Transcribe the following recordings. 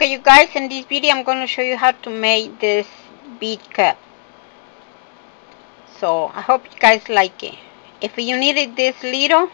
Okay you guys in this video I'm going to show you how to make this bead cap. So I hope you guys like it. If you needed this little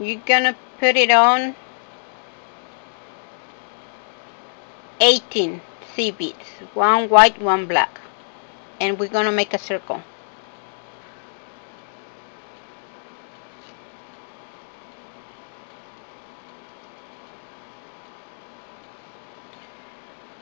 you're gonna put it on 18 seed beads. One white, one black. And we're gonna make a circle.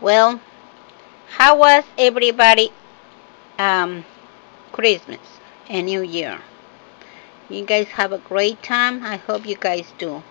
Well, how was everybody um, Christmas and New Year? You guys have a great time. I hope you guys do.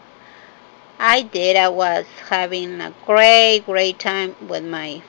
I did. I was having a great, great time with my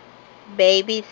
babies.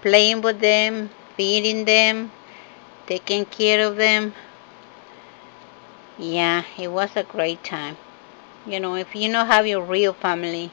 Playing with them, feeding them, taking care of them. Yeah, it was a great time. You know, if you don't have your real family,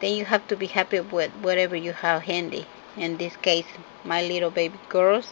then you have to be happy with whatever you have handy. In this case, my little baby girls,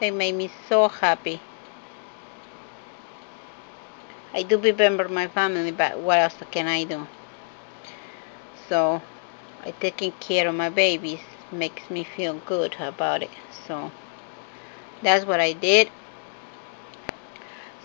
they made me so happy. I do remember my family, but what else can I do? So, I taking care of my babies makes me feel good about it. So, that's what I did.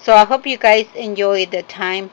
So, I hope you guys enjoyed the time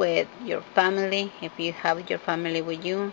with your family. If you have your family with you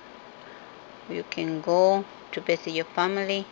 you can go to visit your family.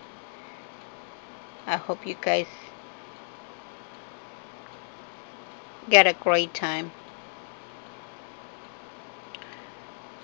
I hope you guys get a great time.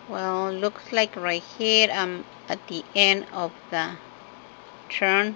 Well looks like right here I'm at the end of the turn.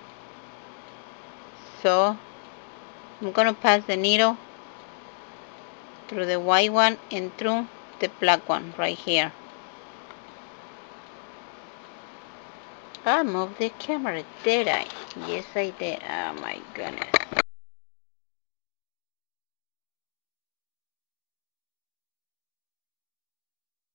So I'm gonna pass the needle through the white one and through the black one right here. I moved the camera, did I? Yes, I did. Oh my goodness.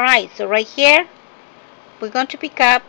Alright, so right here, we're going to pick up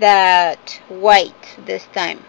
that white this time.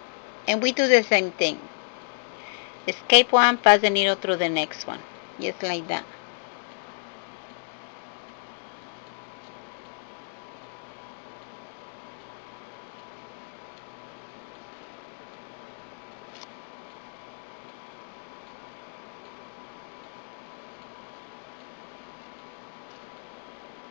And we do the same thing. Escape one, pass the needle through the next one. Just like that.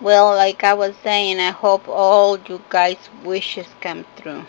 Well, like I was saying, I hope all you guys' wishes come true.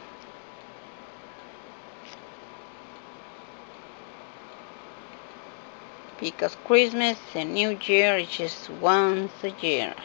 Because Christmas and New Year is just once a year.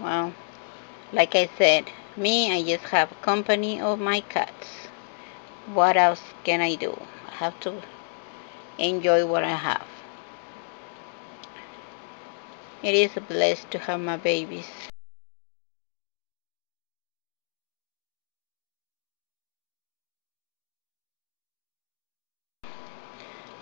Well, like I said, me, I just have company of my cats. What else can I do? I have to enjoy what I have. It is a blessed to have my babies.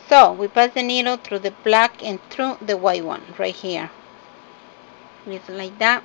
So we pass the needle through the black and through the white one right here. Just like that.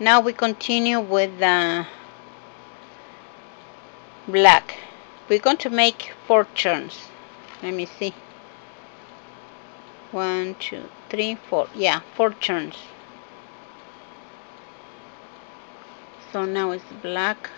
Now we continue with the black. We're going to make four turns. Let me see. One two three four. Yeah four turns. So now it's black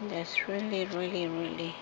That's really, really, really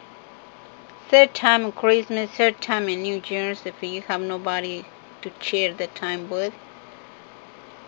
third time Christmas, third time in New Year's, if you have nobody to share the time with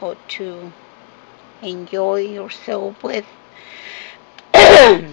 or to enjoy yourself with. well,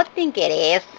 I think it is.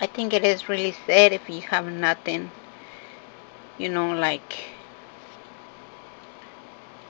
I think it is really sad if you have nothing, you know, like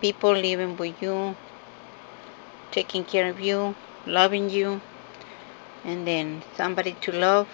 people living with you, taking care of you, loving you, and then somebody to love.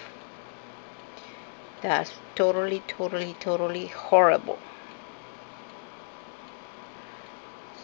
That's totally, totally, totally horrible.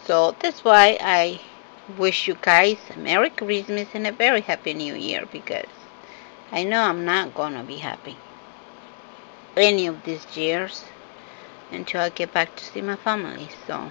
So that's why I wish you guys a Merry Christmas and a very Happy New Year because I know I'm not gonna be happy any of these years until I get back to see my family. So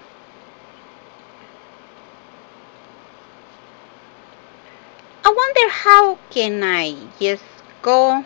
I wonder how can I just go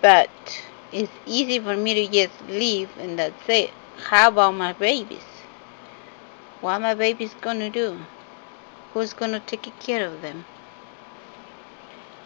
but it's easy for me to just leave and that's it. How about my babies? What my babies gonna do? Who's gonna take care of them?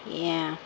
Yeah.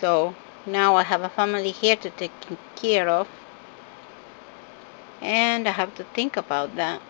So now I have a family here to take care of. And I have to think about that.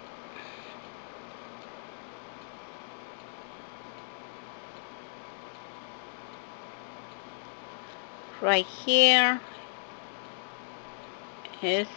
Right here is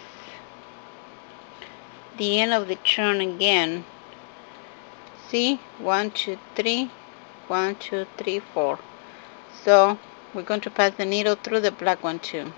the end of the turn again. See? One, two, three one two three four. So we're going to pass the needle through the black one too.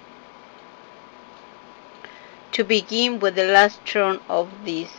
To begin with the last turn of this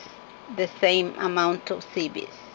the same amount of CBs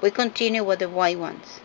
we continue with the white ones.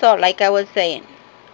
So like I was saying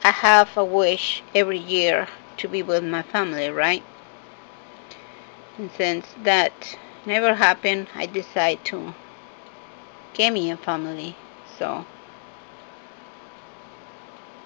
I have a wish every year to be with my family right? And since that never happened, I decided to get me a family. So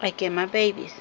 I get my babies.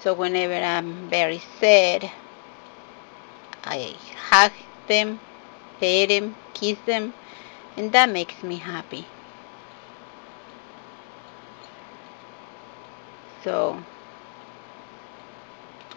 So whenever I'm very sad, I hug them, pet them, kiss them, and that makes me happy. So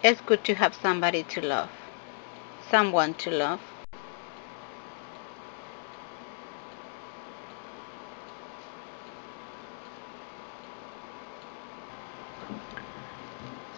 it's good to have somebody to love, someone to love.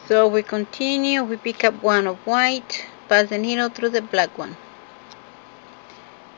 So we continue, we pick up one of white, pass the needle through the black one.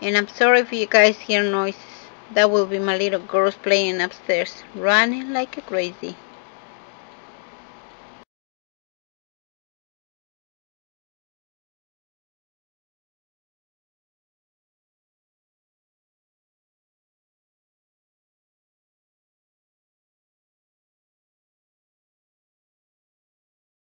And I'm sorry if you guys hear noises. That will be my little girls playing upstairs, running like a crazy.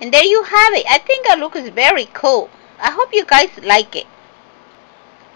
And there you have it. I think it looks very cool. I hope you guys like it.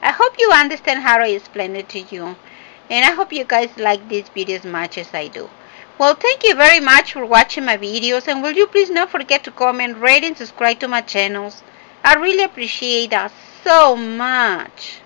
I hope you understand how I explain it to you. And I hope you guys like this video as much as I do. Well, thank you very much for watching my videos. And will you please not forget to comment, rate, and subscribe to my channels. I really appreciate that so much.